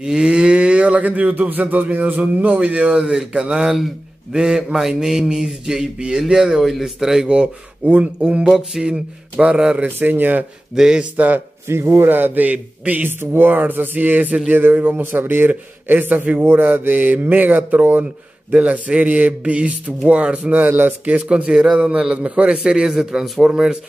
Y hola gente de YouTube, sean todos bienvenidos a un nuevo video del canal de My Name is JP. El día de hoy les traigo un unboxing barra reseña de esta figura de Beast Wars. Así es, el día de hoy vamos a abrir esta figura de Megatron de la serie Beast Wars, una de las que es considerada una de las mejores series de Transformers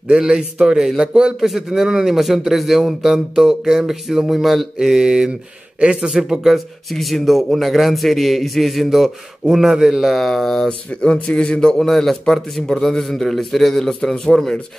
de la historia y la cual pese a tener una animación 3D un tanto que ha envejecido muy mal en estas épocas sigue siendo una gran serie y sigue siendo una de las sigue siendo una de las partes importantes dentro de la historia de los Transformers.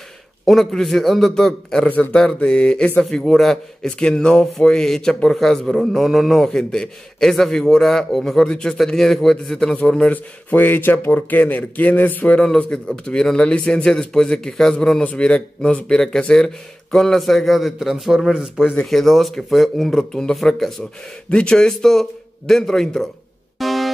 Una curiosidad, un dato a resaltar de esta figura es que no fue hecha por Hasbro. No, no, no, gente. Esta figura, o mejor dicho, esta línea de juguetes de Transformers fue hecha por Kenner. ¿Quiénes fueron los que obtuvieron la licencia después de que Hasbro no, supiera, no supiera qué hacer con la saga de Transformers después de G2, que fue un rotundo fracaso? Dicho esto, dentro intro.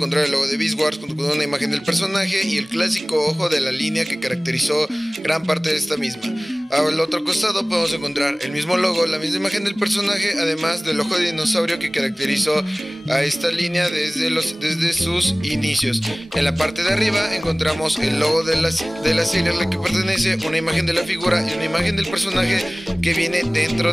Encontrar el logo de Beast Wars junto con una imagen del personaje y el clásico ojo de la línea que caracterizó gran parte de esta misma. Al otro costado podemos encontrar el mismo logo, la misma imagen del personaje, además del ojo de dinosaurio que caracterizó a esta línea desde, los, desde sus inicios. En la parte de arriba encontramos el logo de la, de la serie a la que pertenece, una imagen de la figura y una imagen del personaje que viene dentro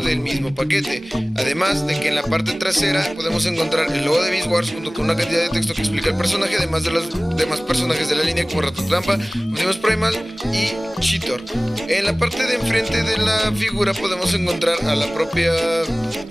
del mismo paquete. Además de que en la parte trasera podemos encontrar el logo de Beast Wars junto con una cantidad de texto que explica el personaje, además de los demás personajes de la línea como Rato Trampa, Optimus Primal y Cheetor. En la parte de enfrente de la figura podemos encontrar a la propia,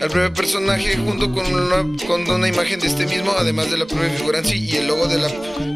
al propio personaje junto con una, con una imagen de este mismo, además de la propia figura y el logo de la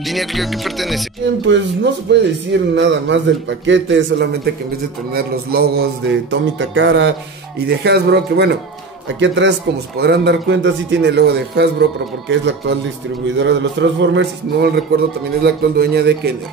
línea que, que pertenece. Bien, pues no se puede decir nada más del paquete, solamente que en vez de tener los logos de Tommy Takara y de Hasbro, que bueno, Aquí atrás, como se podrán dar cuenta, sí tiene el logo de Hasbro, pero porque es la actual distribuidora de los Transformers, no recuerdo, también es la actual dueña de Kenner.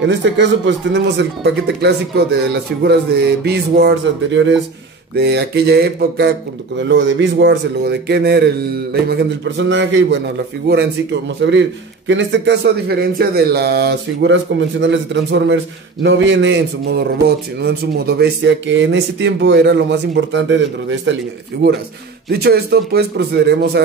En este caso, pues tenemos el paquete clásico de las figuras de Beast Wars anteriores de aquella época, junto con el logo de Beast Wars, el logo de Kenner, la imagen del personaje y bueno, la figura en sí que vamos a abrir. Que en este caso, a diferencia de las figuras convencionales de Transformers, no viene en su modo robot, sino en su modo bestia, que en ese tiempo era lo más importante dentro de esta línea de figuras. Dicho esto, pues procederemos a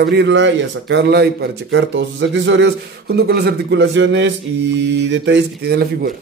abrirla y a sacarla y para checar todos sus accesorios, junto con las articulaciones y detalles que tiene la figura.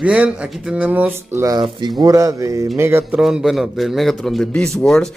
Bien, aquí tenemos la figura de Megatron, bueno, del Megatron de Beast Wars.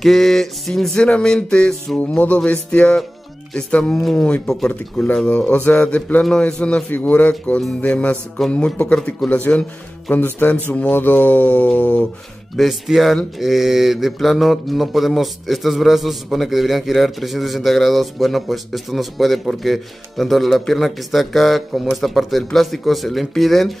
que sinceramente su modo bestia está muy poco articulado. O sea, de plano es una figura con, demas, con muy poca articulación cuando está en su modo bestial. Eh, de plano no podemos, estos brazos se supone que deberían girar 360 grados. Bueno, pues esto no se puede porque tanto la pierna que está acá como esta parte del plástico se lo impiden.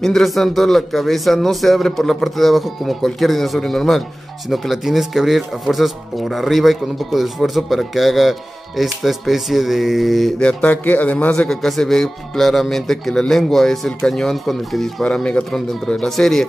Mientras tanto la cabeza no se abre por la parte de abajo como cualquier dinosaurio normal, sino que la tienes que abrir a fuerzas por arriba y con un poco de esfuerzo para que haga esta especie de, de ataque. Además de que acá se ve claramente que la lengua es el cañón con el que dispara Megatron dentro de la serie.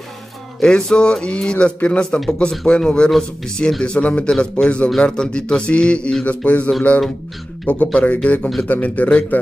Eso y las piernas tampoco se pueden mover lo suficiente, solamente las puedes doblar tantito así y las puedes doblar un poco para que quede completamente recta.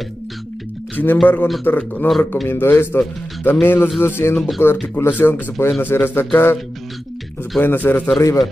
Sin embargo, no te no recomiendo esto. También los dedos tienen un poco de articulación que se pueden hacer hasta acá, se pueden hacer hasta arriba.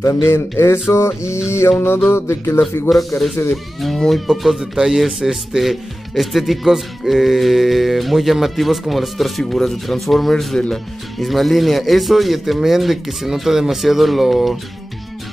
También eso y aunado de que la figura carece de muy pocos detalles este estéticos eh, muy llamativos como las otras figuras de Transformers de la misma línea. Eso y también de que se nota demasiado lo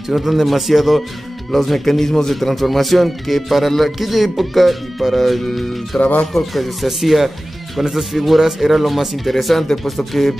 se notan demasiado los mecanismos de transformación que para la, aquella época y para el trabajo que se hacía con estas figuras era lo más interesante puesto que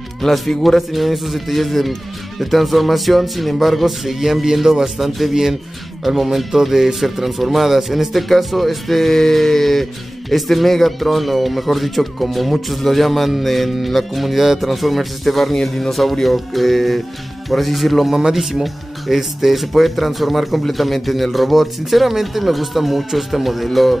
las figuras tenían esos detalles de, de transformación, sin embargo, se seguían viendo bastante bien al momento de ser transformadas. En este caso, este, este Megatron, o mejor dicho, como muchos lo llaman en la comunidad de Transformers, este Barney, el dinosaurio, eh, por así decirlo, mamadísimo este, se puede transformar completamente en el robot. Sinceramente me gusta mucho este modelo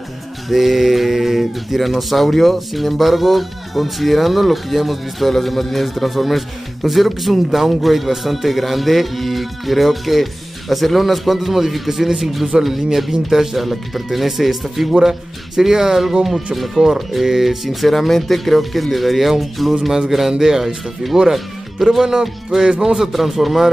de, tiranosaurio. Sin embargo, considerando lo que ya hemos visto de las demás líneas de Transformers, considero que es un downgrade bastante grande y creo que hacerle unas cuantas modificaciones incluso a la línea vintage a la que pertenece esta figura sería algo mucho mejor. Eh, sinceramente creo que le daría un plus más grande a esta figura. Pero bueno, pues vamos a transformar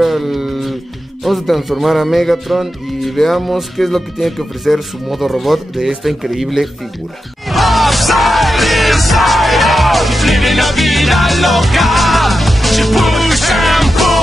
al Vamos a transformar a Megatron y veamos qué es lo que tiene que ofrecer su modo robot de esta increíble figura.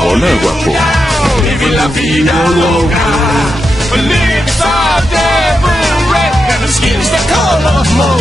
Hola, guapo.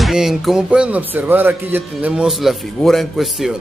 Bien, como pueden observar aquí ya tenemos la figura en cuestión.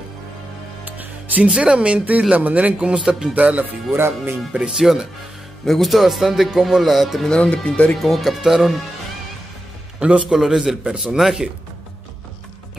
Sinceramente, la manera en cómo está pintada la figura me impresiona. Me gusta bastante cómo la terminaron de pintar y cómo captaron los colores del personaje.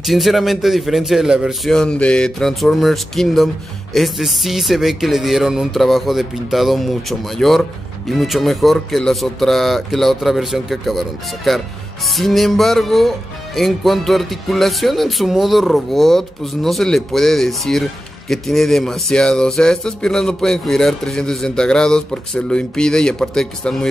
Sinceramente, a diferencia de la versión de Transformers Kingdom, este sí se ve que le dieron un trabajo de pintado mucho mayor y mucho mejor que, las otra, que la otra versión que acabaron de sacar. Sin embargo, en cuanto a articulación en su modo robot, pues no se le puede decir que tiene demasiado. O sea, estas piernas no pueden girar 360 grados porque se lo impide y aparte de que están muy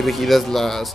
rígidas las,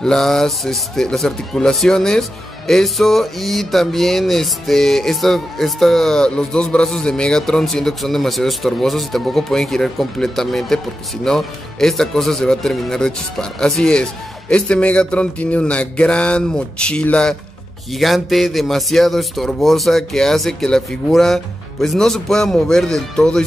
las, este, las articulaciones. Eso y también este, esta, esta, los dos brazos de Megatron siento que son demasiado estorbosos y tampoco pueden girar completamente porque si no, esta cosa se va a terminar de chispar. Así es, este Megatron tiene una gran mochila gigante, demasiado estorbosa que hace que la figura pues no se pueda mover del todo y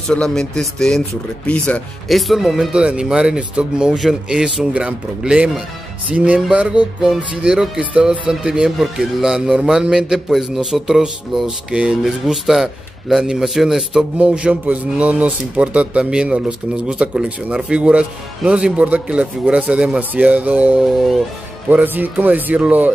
solamente esté en su repisa. Esto al momento de animar en stop motion es un gran problema. Sin embargo, considero que está bastante bien porque la normalmente pues nosotros los que les gusta la animación stop motion pues no nos importa también o los que nos gusta coleccionar figuras, no nos importa que la figura sea demasiado por así como decirlo,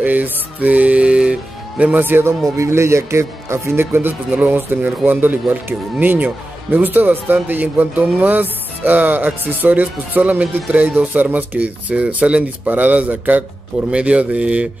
este demasiado movible ya que a fin de cuentas pues no lo vamos a terminar jugando al igual que un niño. Me gusta bastante y en cuanto más ah, accesorios pues solamente trae dos armas que se salen disparadas de acá por medio de,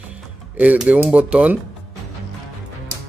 eh, de un botón.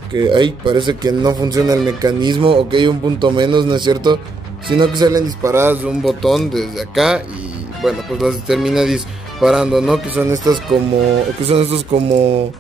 Que ahí parece que no funciona el mecanismo, ok un punto menos, ¿no es cierto? Sino que salen disparadas de un botón desde acá y bueno pues las termina disparando, ¿no? Que son estas como, que son estos como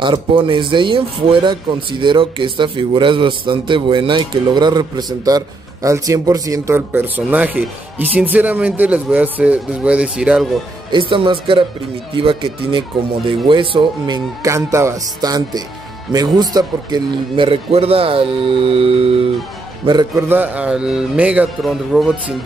arpones. De ahí en fuera considero que esta figura es bastante buena y que logra representar al 100% al personaje. Y sinceramente les voy, a hacer, les voy a decir algo. Esta máscara primitiva que tiene como de hueso me encanta bastante. Me gusta porque me recuerda al... Me recuerda al Megatron de Robots in,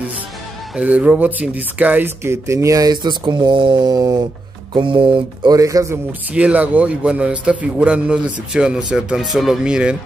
el de Robots in Disguise, que tenía estas como como orejas de murciélago y bueno, esta figura no es la excepción, o sea, tan solo miren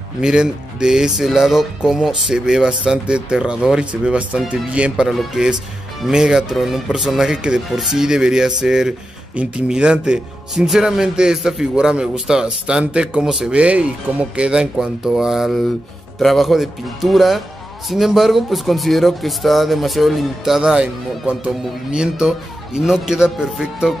Miren de ese lado cómo se ve bastante aterrador y se ve bastante bien para lo que es Megatron, un personaje que de por sí debería ser intimidante. Sinceramente esta figura me gusta bastante cómo se ve y cómo queda en cuanto al trabajo de pintura. Sin embargo, pues considero que está demasiado limitada en cuanto a movimiento y no queda perfecto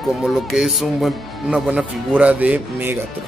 como lo que es una buena figura de Megatron.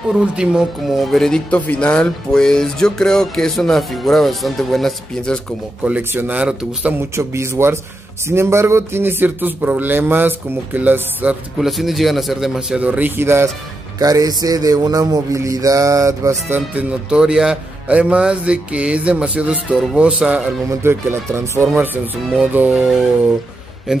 Por último, como veredicto final, pues yo creo que es una figura bastante buena si piensas como coleccionar o te gusta mucho Beast Wars. Sin embargo, tiene ciertos problemas como que las articulaciones llegan a ser demasiado rígidas, carece de una movilidad bastante notoria, además de que es demasiado estorbosa al momento de que la transformas en su modo en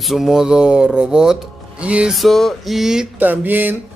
su modo robot y eso y también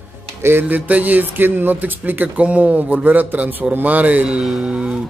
el detalle es que no te explica cómo volver a transformar el,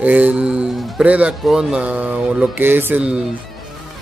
el Predacon o lo que es el,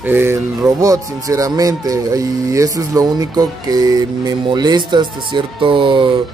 el robot, sinceramente. Y eso es lo único que me molesta hasta cierto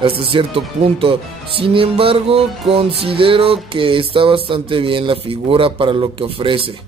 hasta cierto punto. Sin embargo, considero que está bastante bien la figura para lo que ofrece.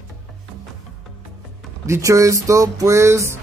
Dicho esto, pues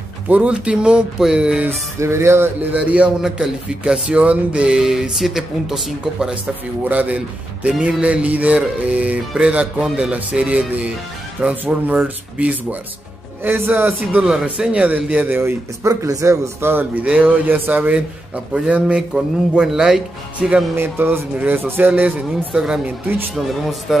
por último, pues debería, le daría una calificación de 7.5 para esta figura del temible líder eh, Predacon de la serie de Transformers Beast Wars. Esa ha sido la reseña del día de hoy. Espero que les haya gustado el video. Ya saben, apóyanme con un buen like. Síganme todos en mis redes sociales, en Instagram y en Twitch, donde vamos a estar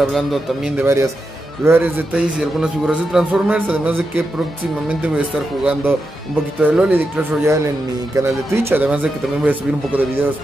hablando también de varias varios detalles y algunas figuras de Transformers. Además de que próximamente voy a estar jugando un poquito de LOL y de Clash Royale en mi canal de Twitch. Además de que también voy a subir un poco de videos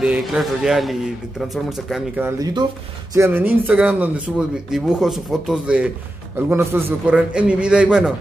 de Clash Royale y de Transformers acá en mi canal de YouTube. Síganme en Instagram donde subo dibujos o fotos de algunas cosas que ocurren en mi vida. Y bueno,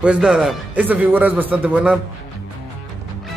pues nada, esta figura es bastante buena.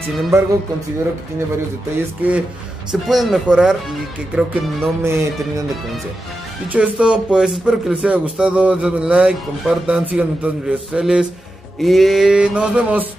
Sin embargo, considero que tiene varios detalles que se pueden mejorar y que creo que no me terminan de convencer. Dicho esto, pues espero que les haya gustado. Denle like, compartan, síganme en todas mis redes sociales. Y nos vemos.